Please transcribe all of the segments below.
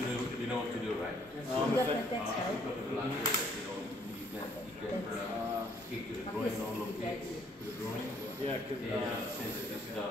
to do, you know what to do, right? You got the text, Uh, right? you got the black, you know, you can, you can, uh, kick to the drawing, all locate to the drawing. Yeah, 'cause, And, uh, since it is the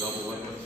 double weapon,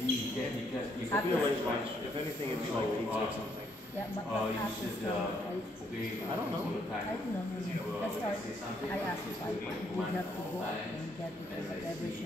you can, you can, you can. feel like, like, if anything, it'd be like pizza or something. Yeah, but Uh, but you should, uh, I, obey. I don't know. all the I don't know, let's start, I asked if I, we have to go and get it for the beverage.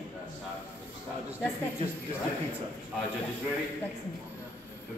Uh, just, That's just, just do pizza. Uh, judges ready? Text me.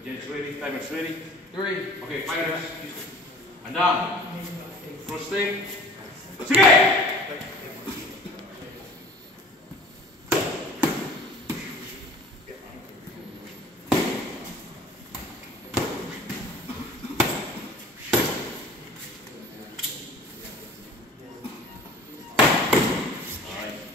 Ready? Timers ready? Three. Okay, fighters. And down. First thing. Sige!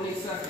Twenty seconds.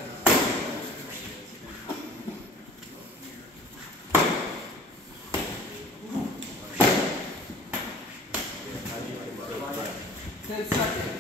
Ten seconds.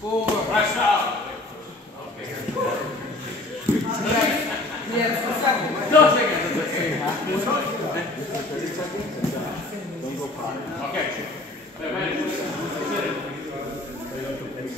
Four. Rest out. Yes, a second. No seconds. Okay.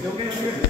Eu quero ver.